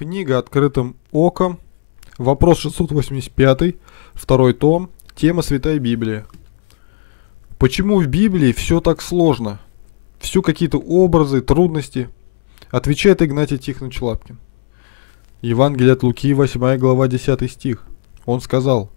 Книга «Открытым оком». Вопрос 685. Второй том. Тема Святая Библия. Почему в Библии все так сложно? Все какие-то образы, трудности. Отвечает Игнатий Тихонович Лапкин. Евангелие от Луки, 8 глава, 10 стих. Он сказал,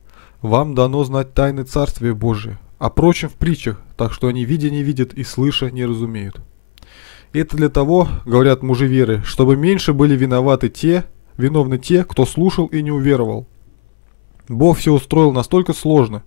«Вам дано знать тайны Царствия Божия, а прочим в притчах, так что они видя не видят и слыша не разумеют». Это для того, говорят мужи веры, чтобы меньше были виноваты те, виновны те, кто слушал и не уверовал. Бог все устроил настолько сложно,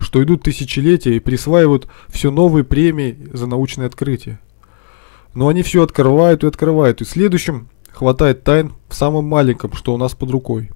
что идут тысячелетия и присваивают все новые премии за научные открытия. Но они все открывают и открывают, и следующим хватает тайн в самом маленьком, что у нас под рукой.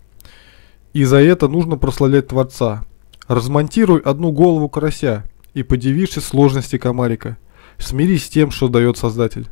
И за это нужно прославлять Творца. Размонтируй одну голову карася и подивишься сложности комарика. Смирись с тем, что дает Создатель.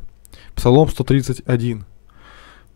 Псалом 131.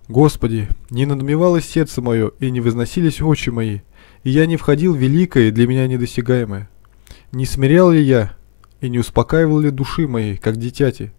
Господи, не надмевалось сердце мое, и не возносились очи мои, и я не входил в великое для меня недосягаемое. Не смирял ли я, и не успокаивал ли души моей, как дитяти,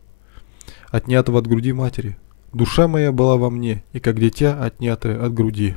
отнятого от груди матери? Душа моя была во мне, и как дитя, отнятое от груди.